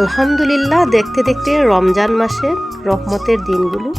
আলহামদুলিল্লাহ দেখতে দেখতে রমজান মাসের রহমতের দিনগুলো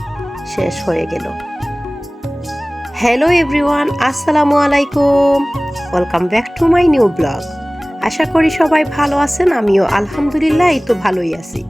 শেষ হয়ে গেল। হ্যালো এভরিওয়ান আসসালামু আলাইকুম। Welcome back to my new blog আশা করি সবাই ভালো আছেন, আমিও আলহামদুলিল্লাহ, এই তো ভালোই আছি।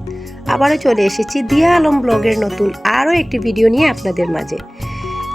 আবারও চলে এসেছি দিয়া আলম ব্লগের নতুন আরও একটি ভিডিও নিয়ে আপনাদের মাঝে।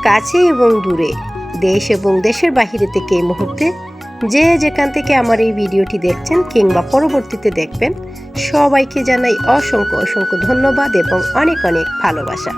কাছে এবং দূরে, দেশ এবং দেশের বাহিরে থেকে এই মুহূর্তে যে যেখান থেকে আমার এই ভিডিওটি দেখছেন কিংবা পরবর্তীতে দেখবেন, সবাইকে জানাই অসংখ্য অসংখ্য ধন্যবাদ এবং অনেক অনেক ভালোবাসা।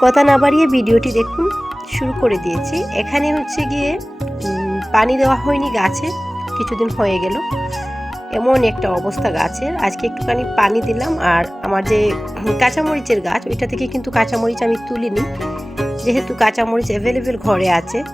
কথা না বাড়িয়ে ভিডিওটি দেখুন, শুরু করে দিয়েছি। এখানে হচ্ছে গিয়ে পানি দেওয়া হয়নি গাছে, কিছুদিন হয়ে গেল। এমন একটা অবস্থা গাছের। আজকে একটুখানি পানি দিলাম আর আমার যে কাঁচামরিচের গাছ, ওইটা থেকে কিন্তু কাঁচামরিচ আমি তুলিনি। যেহেতু কাঁচামরিচ অ্যাভেলেবেল ঘরে আছে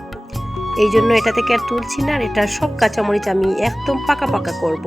এই জন্য এটা থেকে আর তুলছি না আর এটা সব কাঁচামরিচ আমি একদম পাকা পাকা করব।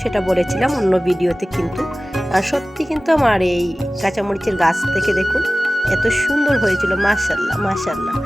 সেটা বলেছিলাম অন্য ভিডিওতে কিন্তু। আর সত্যি কিন্তু আমার এই কাঁচামরিচের গাছ থেকে দেখুন, এত সুন্দর হয়েছিল মাশাল্লাহ মাশাল্লাহ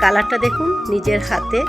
কালারটা দেখুন, নিজের হাতে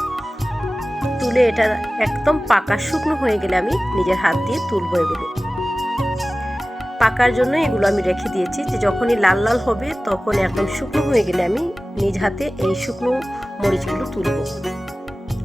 তুলে এটা একদম পাকা শুকনো হয়ে গেলে আমি নিজের হাত দিয়ে তুলবো এগুলো। পাকার জন্য এগুলো আমি রেখে দিয়েছি যে যখনই লাল লাল হবে তখন একদম শুকনো হয়ে গেলে আমি নিজ হাতে এই শুকনো মরিচগুলো তুলবো।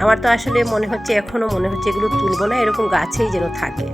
আমার তো আসলে মনে হচ্ছে এখনও মনে হচ্ছে এগুলো তুলবো না, এরকম গাছেই যেন থাকে।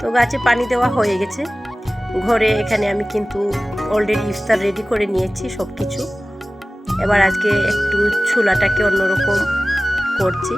তো গাছে পানি দেওয়া হয়ে গেছে। ঘরে এখানে আমি কিন্তু অলরেডি ইফতার রেডি করে নিয়েছি সব কিছু এবার আজকে একটু ছোলাটাকে অন্যরকম করছি।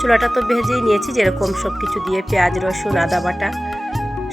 ছোলাটা তো ভেজেই নিয়েছি, যেরকম সব কিছু দিয়ে পেঁয়াজ, রসুন, আদা বাটা,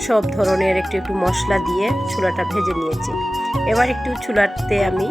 সব ধরনের একটু একটু মশলা দিয়ে ছোলাটা ভেজে নিয়েছি। এবার একটু ছোলাতে আমি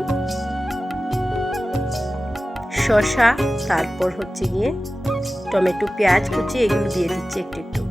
শসা, তারপর হচ্ছে গিয়ে টমেটো, পেঁয়াজ, কুচি, এগুলো দিয়ে দিচ্ছি একটু একটু।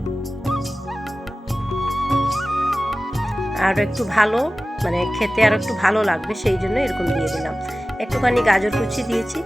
আর একটু ভালো মানে খেতে আর একটু ভালো লাগবে, সেই জন্য এরকম দিয়ে দিলাম। একটুখানি গাজর কুচি দিয়েছি।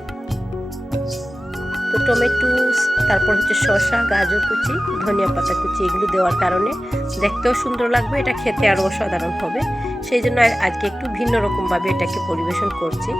তো টমেটো, তারপর হচ্ছে শসা, গাজর কুচি, ধনিয়া পাতা কুচি, এগুলো দেওয়ার কারণে দেখতেও সুন্দর লাগবে, এটা খেতে আরও অসাধারণ হবে। সেই জন্য আজকে একটু ভিন্ন রকমভাবে এটাকে পরিবেশন করছি।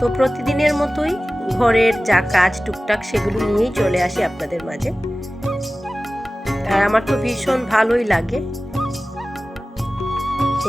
তো প্রতিদিনের মতোই ঘরের যা কাজ টুকটাক সেগুলো নিয়েই চলে আসি আপনাদের মাঝে। আর আমার তো ভীষণ ভালোই লাগে।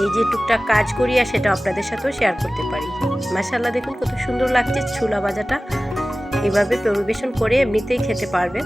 এই যে টুকটাক কাজ করি আর সেটা আপনাদের সাথেও শেয়ার করতে পারি। মাসাল্লাহ দেখুন কত সুন্দর লাগছে ছোলা ভাজাটা। এভাবে পরিবেশন করে এমনিতেই খেতে পারবে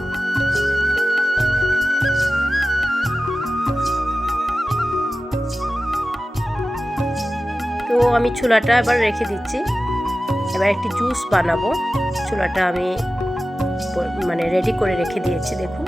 তো আমি ছোলাটা এবার রেখে দিচ্ছি। এবার একটি জুস বানাবো। চুলাটা আমি মানে রেডি করে রেখে দিয়েছি, দেখুন।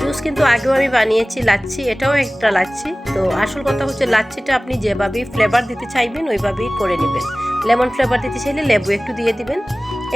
জুস কিন্তু আগেও আমি বানিয়েছি, লাচ্ছি, এটাও একটা লাচ্ছি। তো আসল কথা হচ্ছে লাচ্ছিটা আপনি যেভাবেই ফ্লেভার দিতে চাইবেন, ওইভাবেই করে নেবেন। লেমন ফ্লেভার দিতে চাইলে লেবু একটু দিয়ে দিবেন,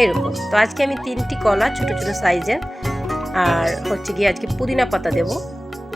এরকম। তো আজকে আমি তিনটি কলা, ছোটো ছোটো সাইজের আর হচ্ছে গিয়ে আজকে পুদিনা পাতা দেবো।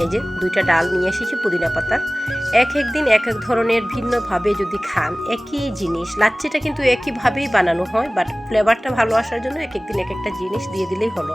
এই যে দুইটা ডাল নিয়ে এসেছি পুদিনা পাতার এক এক দিন এক এক ধরনের ভিন্নভাবে যদি খান, একই জিনিস, লাচ্ছিটা কিন্তু একইভাবেই বানানো হয় বাট ফ্লেভারটা ভালো আসার জন্য এক একদিন এক একটা জিনিস দিয়ে দিলেই হলো।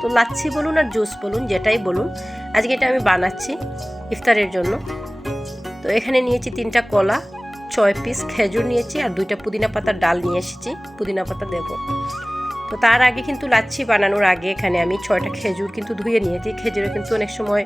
তো লাচ্ছি বলুন আর জুস বলুন, যেটাই বলুন, আজকে এটা আমি বানাচ্ছি ইফতারের জন্য। তো এখানে নিয়েছি তিনটা কলা, ছয় পিস খেজুর নিয়েছি আর দুইটা পুদিনা পাতার ডাল নিয়ে এসেছি, পুদিনা পাতা দেব। তো তার আগে কিন্তু লাচ্ছি বানানোর আগে এখানে আমি ছয়টা খেজুর কিন্তু ধুয়ে নিয়েছি, খেজুরে কিন্তু অনেক সময়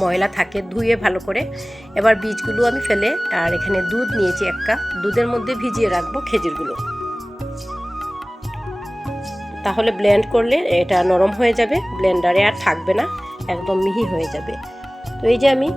ময়লা থাকে ধুয়ে ভালো করে। এবার বীজগুলো আমি ফেলে আর এখানে দুধ নিয়েছি এক কাপ। দুধের মধ্যে ভিজিয়ে রাখব খেজুরগুলো। তাহলে ব্লেন্ড করলে এটা নরম হয়ে যাবে ব্লেন্ডারে আর থাকবে না, একদম মিহি হয়ে যাবে। তো এই যে আমি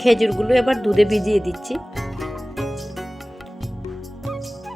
খেজুরগুলো এবার দুধে ভিজিয়ে দিচ্ছি।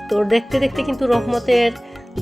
তো দেখতে দেখতে কিন্তু রহমতের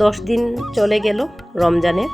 দশ দিন চলে গেল রমজানের,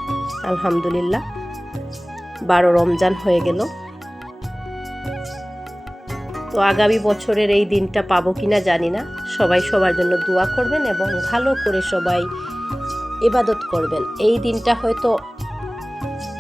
আলহামদুলিল্লাহ। বারো রমজান হয়ে গেল। তো আগামী বছরের এই দিনটা পাবো কি না জানি না। সবাই সবার জন্য দোয়া করবেন এবং ভালো করে সবাই ইবাদত করবেন। এই দিনটা হয়তো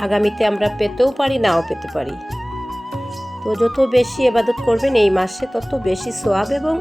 আগামীতে আমরা পেতেও পারি, নাও পেতে পারি। তো যত বেশি এবাদত করবেন এই মাসে, তত বেশি সোয়াব এবং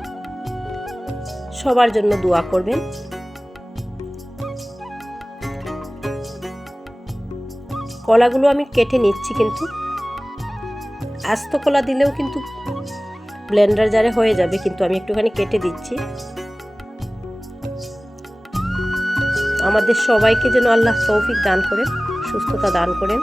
সবার জন্য দোয়া করবেন। কলাগুলো আমি কেটে নিচ্ছি কিন্তু। আস্ত কলা দিলেও কিন্তু ব্লেন্ডার জারে হয়ে যাবে, কিন্তু আমি একটুখানি কেটে দিচ্ছি। আমাদের সবাইকে যেন আল্লাহ তৌফিক দান করেন, সুস্থতা দান করেন,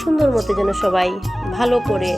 সুন্দর মতো যেন সবাই ভালো করে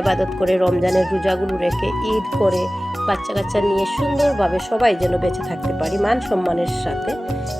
এবাদত করে রমজানের রোজাগুলো রেখে ঈদ করে বাচ্চা কাচ্চা নিয়ে সুন্দরভাবে সবাই যেন বেঁচে থাকতে পারি মান সম্মানের সাথে।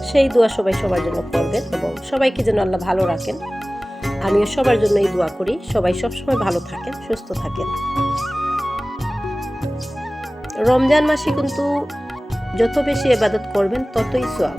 সেই দোয়া সবাই সবার জন্য করবেন এবং সবাইকে যেন আল্লাহ ভালো রাখেন। আমিও সবার জন্য এই দোয়া করি। সবাই সবসময় ভালো থাকেন, সুস্থ থাকেন। রমজান মাসে কিন্তু যত বেশি এবাদত করবেন, ততই সোয়াব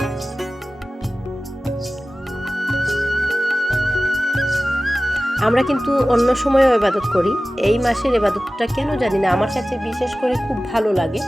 আমরা কিন্তু অন্য সময়ও এবাদত করি। এই মাসের এবাদতটা কেন জানি না, আমার কাছে বিশেষ করে খুব ভালো লাগে।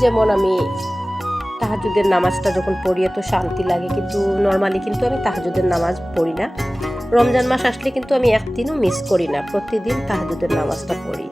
যেমন আমি তাহাজুদের নামাজটা যখন পড়ি, এত শান্তি লাগে কিন্তু নর্মালি কিন্তু আমি তাহাজুদের নামাজ পড়ি না। রমজান মাস আসলে কিন্তু আমি একদিনও মিস করি না, প্রতিদিন তাহাজুদের নামাজটা পড়ি।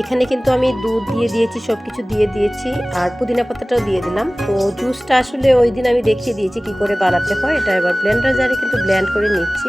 এখানে কিন্তু আমি দুধ দিয়ে দিয়েছি সব কিছু দিয়ে দিয়েছি, আর পুদিনা পাতাটাও দিয়ে দিলাম। তো জুসটা আসলে ওই দিন আমি দেখিয়ে দিয়েছি কি করে বানাতে হয়, এটা এবার ব্লেন্ডার জারে কিন্তু ব্লেন্ড করে নিচ্ছি।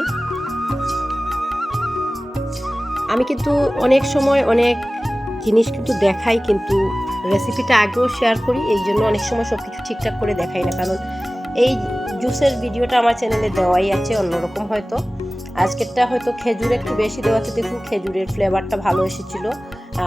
আমি কিন্তু অনেক সময় অনেক জিনিস কিন্তু দেখাই, কিন্তু রেসিপিটা আগেও শেয়ার করি, এই জন্য অনেক সময় সব কিছু ঠিকঠাক করে দেখাই না। কারণ এই জুসের ভিডিওটা আমার চ্যানেলে দেওয়াই আছে, অন্যরকম হয়তো। আজকেরটা হয়তো খেজুর একটু বেশি দেওয়াতে দেখুন খেজুরের ফ্লেভারটা ভালো এসেছিল।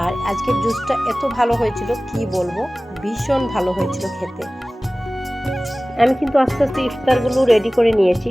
আর আজকের জুসটা এত ভালো হয়েছিল, কি বলব? ভীষণ ভালো হয়েছিল খেতে। আমি কিন্তু আস্তে আস্তে ইফতারগুলো রেডি করে নিয়েছি।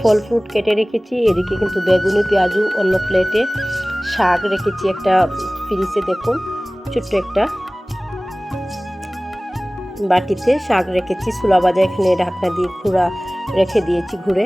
ফল ফ্রুট কেটে রেখেছি, এদিকে কিন্তু বেগুনি, পেঁয়াজু, অন্য প্লেটে শাক রেখেছি একটা ফ্রিজে দেখুন, ছোট্ট একটা বাটিতে শাক রেখেছি সুলা বাজা এখানে ঢাকনা দিয়ে ঘুরা রেখে দিয়েছি ঘুরে।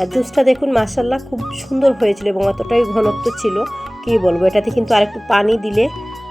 আর জুসটা দেখুন মাসাল্লাহ খুব সুন্দর হয়েছিল এবং অতটাই ঘনত্ব ছিল। কি বলব, এটাতে কিন্তু আরেকটু পানি দিলে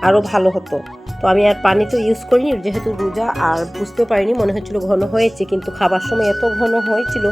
আরও ভালো হতো। তো আমি আর পানি তো ইউজ করিনি, যেহেতু রোজা আর বুঝতে পারিনি, মনে হচ্ছিল ঘন হয়েছে, কিন্তু খাবার সময় এত ঘন হয়েছিল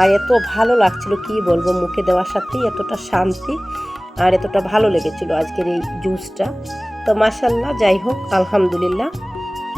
আর এত ভালো লাগছিল, কি বলব, মুখে দেওয়ার সাথেই এতটা শান্তি আর এতটা ভালো লেগেছিল আজকের এই জুসটা। তো মাসাল্লাহ যাই হোক, আলহামদুলিল্লাহ।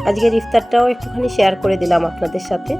আজকের ইফতারটাও একটুখানি শেয়ার করে দিলাম আপনাদের সাথে।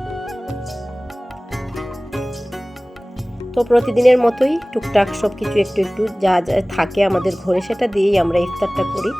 তো প্রতিদিনের মতোই টুকটাক সব কিছু একটু একটু যা যা থাকে আমাদের ঘরে, সেটা দিয়েই আমরা ইফতারটা করি।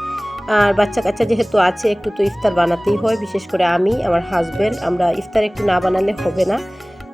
আর বাচ্চা কাচ্চা যেহেতু আছে, একটু তো ইফতার বানাতেই হয়। বিশেষ করে আমি, আমার হাজব্যান্ড আমরা ইফতার একটু না বানালে হবে না।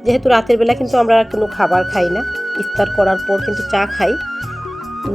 যেহেতু রাতের বেলা কিন্তু আমরা কোনো খাবার খাই না। ইফতার করার পর কিন্তু চা খাই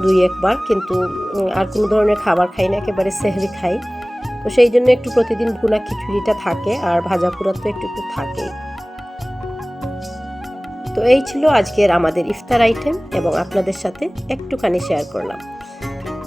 দুই একবার, কিন্তু আর কোনো ধরনের খাবার খাই না, একেবারে সেহরি খাই। তো সেই জন্য একটু প্রতিদিন ভুনা খিচুড়িটা থাকে, আর ভাজা পুরা তো একটু একটু থাকেই। তো এই ছিল আজকের আমাদের ইফতার আইটেম এবং আপনাদের সাথে একটুখানি শেয়ার করলাম।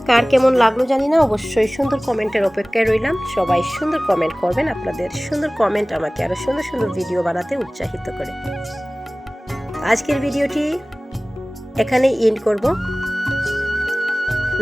কার কেমন লাগল জানি না, অবশ্যই সুন্দর কমেন্টের অপেক্ষায় রইলাম। সবাই সুন্দর কমেন্ট করবেন, আপনাদের সুন্দর কমেন্ট আমাকে আরও সুন্দর সুন্দর ভিডিও বানাতে উৎসাহিত করে। আজকের ভিডিওটি এখানে ইন্ড করব।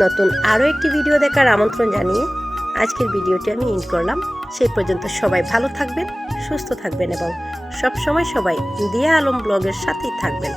নতুন আরও একটি ভিডিও দেখার আমন্ত্রণ জানিয়ে আজকের ভিডিওটি আমি ইন্ড করলাম। সেই পর্যন্ত সবাই ভালো থাকবেন। সুস্থ থাকবেন এবং সবসময় সবাই দিয়া আলম ব্লগের সাথেই থাকবেন।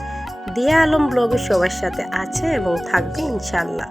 দিয়া আলম ব্লগের সবার সাথে আছে এবং থাকবে ইনশাল্লাহ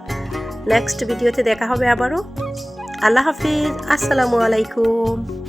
নেক্সট ভিডিওতে দেখা হবে আবারও। আল্লাহ হাফিজ। আসসালামু আলাইকুম।